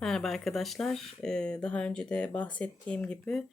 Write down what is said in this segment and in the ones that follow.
Merhaba arkadaşlar. Ee, Daha önce de bahsettiğim gibi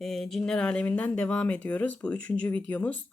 e, cinler aleminden devam ediyoruz. Bu üçüncü videomuz.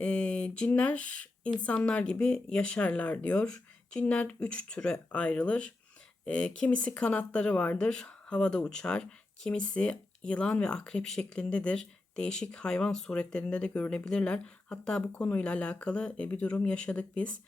Ee, Cinler insanlar gibi yaşarlar diyor. Cinler üç türe ayrılır. Ee, Kimisi kanatları vardır, havada uçar. Kimisi yılan ve akrep şeklindedir. Değişik hayvan suretlerinde de görünebilirler. Hatta bu konuyla alakalı e, bir durum yaşadık biz.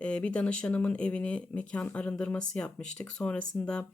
Bir danışanımın evini mekan arındırması yapmıştık. Sonrasında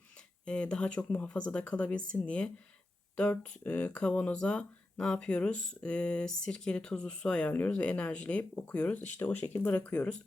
daha çok muhafazada kalabilsin diye 4 kavanoza ne yapıyoruz? Sirkeli tuzlu su ayarlıyoruz ve enerjileyip okuyoruz. İşte o şekil bırakıyoruz.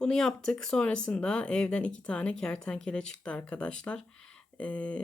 Bunu yaptık. Sonrasında evden iki tane kertenkele çıktı arkadaşlar.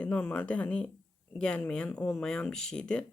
Normalde hani gelmeyen, olmayan bir şeydi.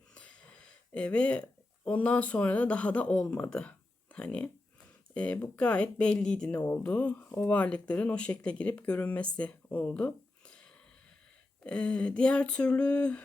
Ve ondan sonra da daha da olmadı. Hani e, bu gayet belliydi ne olduğu. O varlıkların o şekle girip görünmesi oldu. E, diğer türlü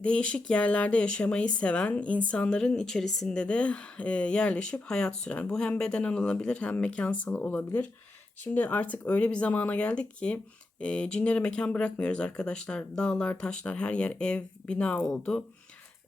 değişik yerlerde yaşamayı seven insanların içerisinde de e, yerleşip hayat süren. Bu hem bedenen olabilir hem mekansal olabilir. Şimdi artık öyle bir zamana geldik ki e, cinlere mekan bırakmıyoruz arkadaşlar. Dağlar, taşlar, her yer ev, bina oldu.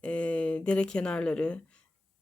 E, dere kenarları,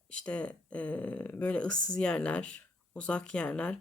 işte e, böyle ıssız yerler, uzak yerler.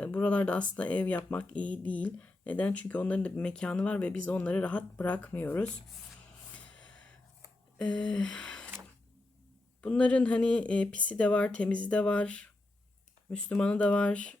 E, buralarda aslında ev yapmak iyi değil. Neden? Çünkü onların da bir mekanı var ve biz onları rahat bırakmıyoruz. E, bunların hani e, pisi de var, temizi de var, Müslümanı da var,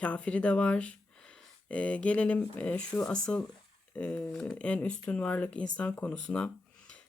kafiri de var. E, gelelim e, şu asıl e, en üstün varlık insan konusuna.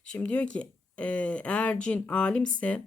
Şimdi diyor ki e, eğer cin alimse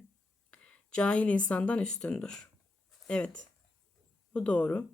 cahil insandan üstündür. Evet. Bu doğru.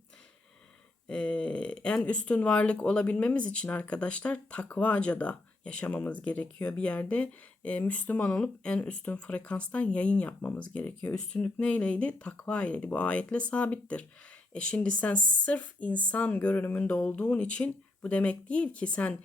Ee, en üstün varlık olabilmemiz için arkadaşlar takvaca da yaşamamız gerekiyor bir yerde. Ee, Müslüman olup en üstün frekanstan yayın yapmamız gerekiyor. Üstünlük neyleydi? Takva ileydi. Bu ayetle sabittir. E şimdi sen sırf insan görünümünde olduğun için bu demek değil ki sen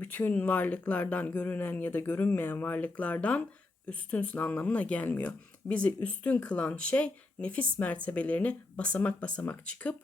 bütün varlıklardan görünen ya da görünmeyen varlıklardan üstünsün anlamına gelmiyor. Bizi üstün kılan şey nefis mertebelerini basamak basamak çıkıp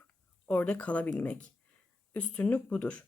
orada kalabilmek. Üstünlük budur.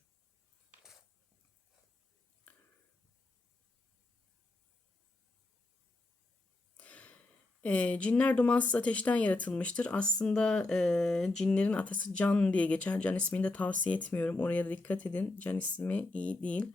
E, cinler dumansız ateşten yaratılmıştır. Aslında e, cinlerin atası Can diye geçer. Can ismini de tavsiye etmiyorum. Oraya da dikkat edin. Can ismi iyi değil.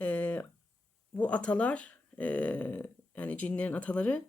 E, bu atalar e, yani cinlerin ataları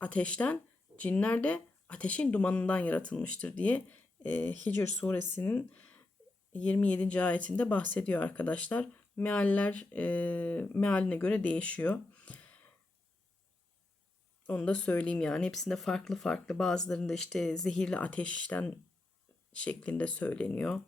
ateşten, cinler de ateşin dumanından yaratılmıştır diye e, Hicr suresinin 27. ayetinde bahsediyor arkadaşlar. Mealler e, mealine göre değişiyor. Onu da söyleyeyim yani. Hepsinde farklı farklı. Bazılarında işte zehirli ateşten şeklinde söyleniyor.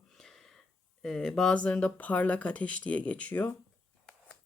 E, bazılarında parlak ateş diye geçiyor.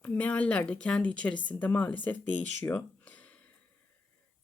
Mealler de kendi içerisinde maalesef değişiyor.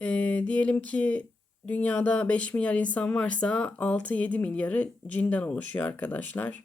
E, diyelim ki dünyada 5 milyar insan varsa 6-7 milyarı cinden oluşuyor arkadaşlar.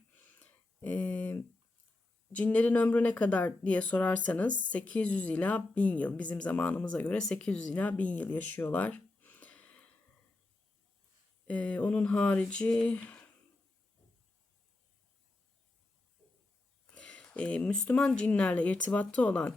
E, cinlerin ömrü ne kadar diye sorarsanız 800 ila 1000 yıl. Bizim zamanımıza göre 800 ila 1000 yıl yaşıyorlar. E, onun harici e, Müslüman cinlerle irtibatta olan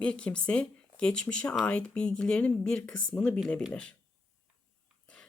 bir kimse geçmişe ait bilgilerinin bir kısmını bilebilir.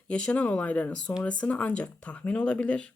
Yaşanan olayların sonrasını ancak tahmin olabilir.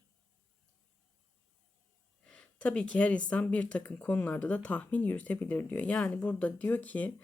Tabii ki her insan bir takım konularda da tahmin yürütebilir diyor. Yani burada diyor ki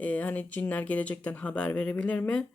e, hani cinler gelecekten haber verebilir mi?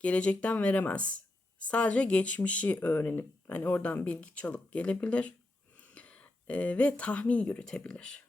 Gelecekten veremez. Sadece geçmişi öğrenip hani oradan bilgi çalıp gelebilir e, ve tahmin yürütebilir.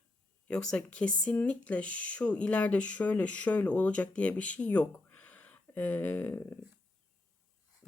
Yoksa kesinlikle şu ileride şöyle şöyle olacak diye bir şey yok. E,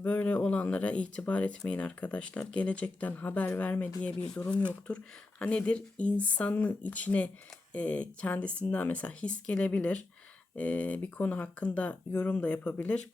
böyle olanlara itibar etmeyin arkadaşlar. Gelecekten haber verme diye bir durum yoktur. Ha nedir? İnsanın içine e, kendisinden mesela his gelebilir. E, bir konu hakkında yorum da yapabilir.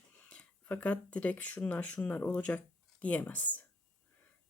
Fakat direkt şunlar şunlar olacak diyemez.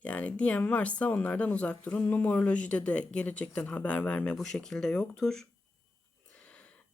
Yani diyen varsa onlardan uzak durun. Numerolojide de gelecekten haber verme bu şekilde yoktur.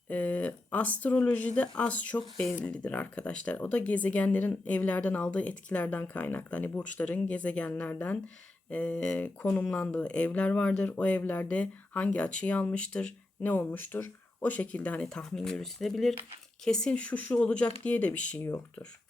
E, astrolojide az çok bellidir arkadaşlar. O da gezegenlerin evlerden aldığı etkilerden kaynaklı. Hani burçların gezegenlerden e, konumlandığı evler vardır. O evlerde hangi açıyı almıştır, ne olmuştur? O şekilde hani tahmin yürütülebilir. Kesin şu şu olacak diye de bir şey yoktur.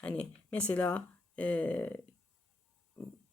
Hani mesela e,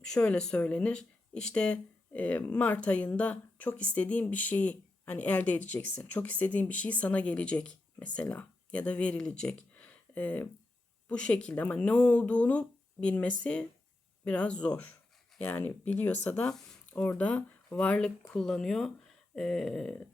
şöyle söylenir. İşte e, Mart ayında çok istediğin bir şeyi hani elde edeceksin. Çok istediğin bir şey sana gelecek mesela ya da verilecek. E, bu şekilde ama ne olduğunu bilmesi biraz zor. Yani biliyorsa da orada varlık kullanıyor e,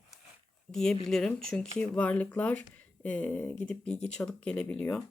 diyebilirim. Çünkü varlıklar e, gidip bilgi çalıp gelebiliyor.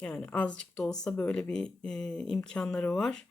Yani azıcık da olsa böyle bir e, imkanları var.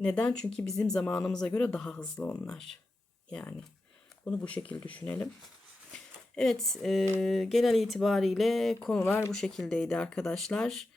Neden? Çünkü bizim zamanımıza göre daha hızlı onlar. Yani bunu bu şekilde düşünelim. Evet, e, genel itibariyle konular bu şekildeydi arkadaşlar.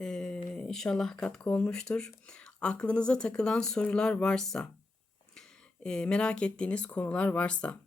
E, inşallah katkı olmuştur. Aklınıza takılan sorular varsa, e, merak ettiğiniz konular varsa,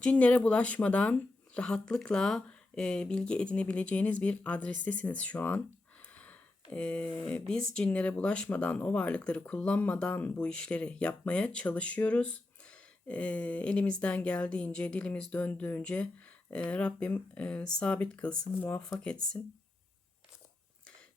cinlere bulaşmadan rahatlıkla e, bilgi edinebileceğiniz bir adrestesiniz şu an. Ee, biz cinlere bulaşmadan, o varlıkları kullanmadan bu işleri yapmaya çalışıyoruz. Elimizden geldiğince, dilimiz döndüğünce Rabbim sabit kılsın, muvaffak etsin.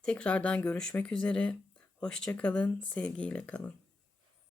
Tekrardan görüşmek üzere. Hoşça kalın, sevgiyle kalın.